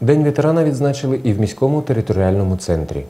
День ветерана відзначили і в міському територіальному центрі.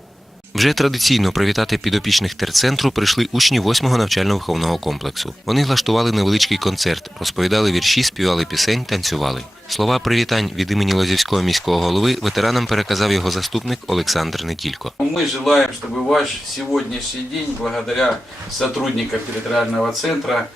Вже традиційно привітати підопічних терцентру прийшли учні 8-го навчально-виховного комплексу. Вони влаштували невеличкий концерт, розповідали вірші, співали пісень, танцювали. Слова привітань від імені Лозівського міського голови ветеранам переказав його заступник Олександр Неділько. Мы желаем, чтобы ваш сегодняшний день, благодаря сотрудникам территориального центра,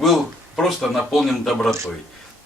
был просто наполнен добротой.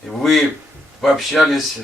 Вы пообщались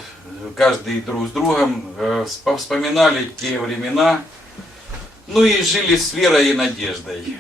каждый друг с другом, э, вспо- вспоминали те времена, ну и жили с верой и надеждой.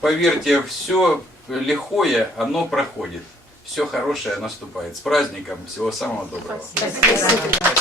Поверьте, все лихое, оно проходит. Все хорошее наступает. С праздником, всего самого доброго.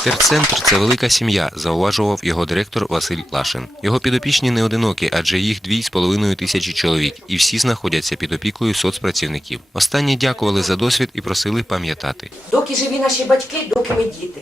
Терцентр це велика сім'я, зауважував його директор Василь Лашин. Його підопічні не одинокі, адже їх дві з половиною тисячі чоловік, і всі знаходяться під опікою соцпрацівників. Останні дякували за досвід і просили пам'ятати. Доки живі наші батьки, доки ми діти.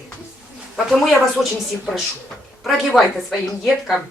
Тому я вас очень всіх прошу. Продлівайте своїм діткам,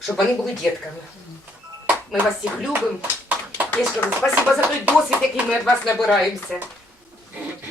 щоб вони були дітками. Ми вас всіх любимо. Я ж кажу, спасибо за той досвід, який ми від вас набираємося.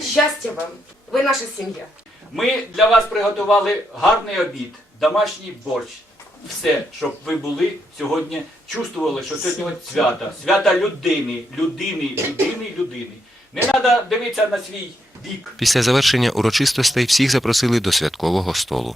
Щастя вам, ви наша сім'я. Ми для вас приготували гарний обід, домашній борщ. Все, щоб ви були сьогодні, чувствували, що сьогодні от свято, свято людини, людини, людини, людини. Не треба дивитися на свій вік. Після завершення урочистостей всіх запросили до святкового столу.